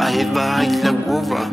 helt bare ikke lag over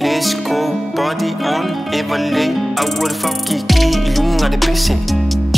Let's go, body on I would fuck Kiki Ilunga det busy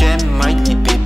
Jam mig lige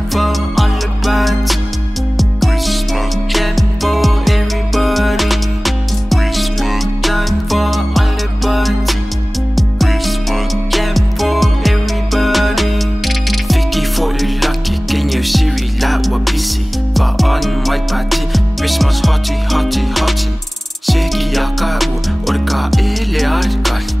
God, God.